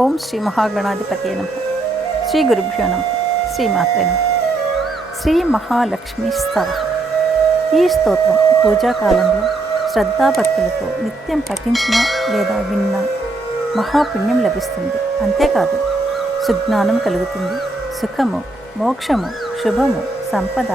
ఓం శ్రీ మహాగణాధిపతి నమ. శ్రీ గురుభ్యో నమ. శ్రీమాత్రే నమ. శ్రీ మహాలక్ష్మి స్తవ. ఈ స్తోత్రం పూజాకాలంలో శ్రద్ధాభక్తులతో నిత్యం పఠించిన లేదా విన్న మహాపుణ్యం లభిస్తుంది. అంతేకాదు సుజ్ఞానం కలుగుతుంది. సుఖము మోక్షము శుభము సంపద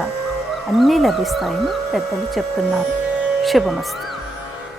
అన్నీ లభిస్తాయని పెద్దలు చెప్తున్నారు. శుభమస్తు.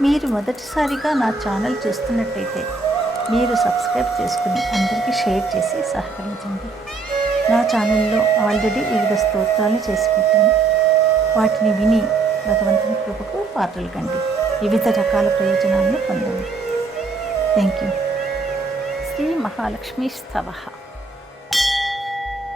మీరు మొదటిసారిగా నా ఛానల్ చూస్తున్నట్టయితే మీరు సబ్స్క్రైబ్ చేసుకుని అందరికీ షేర్ చేసి సహకరించండి. నా ఛానల్లో ఆల్రెడీ వివిధ స్తోత్రాలు చేసి పెట్టాను వాటిని విని భగవంతుని కృపకు పాత్రలు కండి. వివిధ రకాల ప్రయోజనాలను పొందండి. థ్యాంక్ యూ శ్రీ మహాలక్ష్మి స్తవ.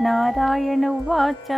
నారాయణ వాచ.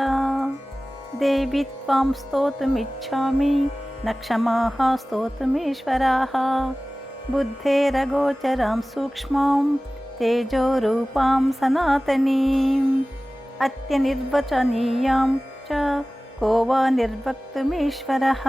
దేవి త్వాం స్తోతుమిచ్చామి. నక్షమాహ స్తోతుమీశ్వరాహ बुद्धेरगोचरां सूक्ष्मां तेजोरूपां सनातनीम् अत्यनिर्वचनीयां च को वा निर्वक्तुमीश्वरः।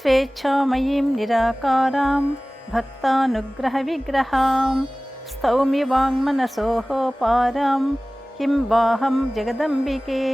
स्वेच्छामयीं निराकारां भक्तानुग्रहविग्रहां स्तौमि वाङ्मनसोः पारां किं वाहं जगदम्बिके।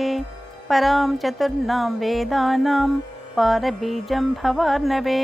परां चतुर्णां वेदानां पारबीजं भवार्णवे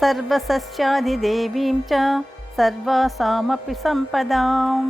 सर्वसस्याधिदेवीं च सर्वासामपि सम्पदां।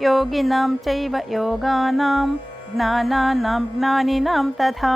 योगिनां चैव योगानां ज्ञानानां ज्ञानिनां तथा।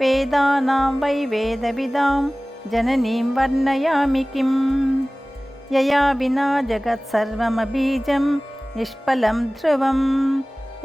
वेदानां वै वेदविदां जननीं वर्णयामि किम्। यया विना जगत्सर्वमबीजं निष्फलं ध्रुवं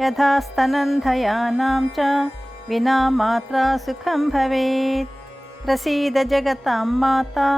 यथा स्तनन्धयानां च विना मात्रा सुखं भवेत् प्रसीद जगतां माता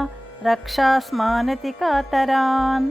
रक्षास्मानति कातरान्।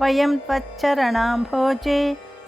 वयं त्वच्चरणां भोजे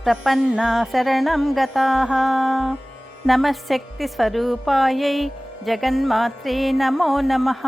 प्रपन्ना शरणं गताः। नमः शक्तिस्वरूपायै जगन्मात्रे नमो नमः।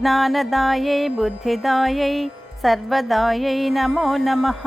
ज्ञानदायै बुद्धिदायै सर्वदायै नमो नमः।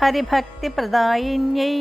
हरिभक्तिप्रदायिन्यै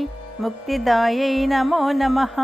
मुक्तिदायै नमो नमः।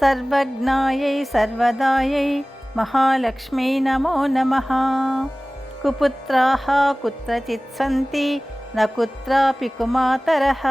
सर्वज्ञायै सर्वदायै महालक्ष्मी नमो नमः। कुपुत्राः कुत्रचित् सन्ति न कुत्रापि कुमातरः।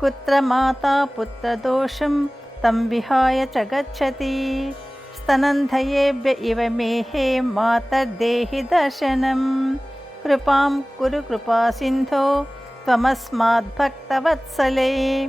कुत्र माता पुत्रदोषं तं विहाय च गच्छति। स्तनन्धयेभ्य इव मेहे मातर्देहि दर्शनं। कृपां कुरु कृपासिन्धो त्वमस्माद्भक्तवत्सले।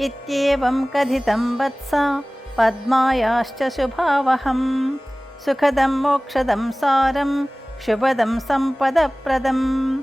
इत्येवं कथितं वत्स पद्मायाश्च शुभावहं सुखदं मोक्षदं सारं शुभदं सम्पदप्रदम्।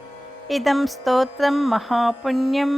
इदं स्तोत्रं महापुण्यं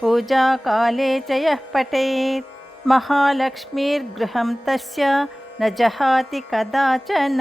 पूजाकाले च यः पठेत्। महालक्ष्मीर्गृहं तस्य न जहाति कदाचन।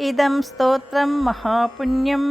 इदं स्तोत्रं महापुण्यं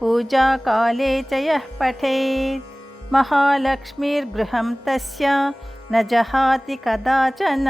पूजाकाले च यः पठेत्। महालक्ष्मीर्गृहं तस्य न जहाति कदाचन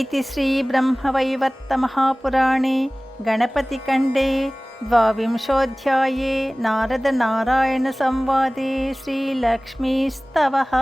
इति श्रीब्रह्मवैवर्तमहापुराणे गणपतिकण्डे द्वाविंशोऽध्याये नारदनारायणसंवादे श्रीलक्ष्मीस्तवः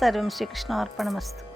सर्वं श्रीकृष्णार्पणमस्तु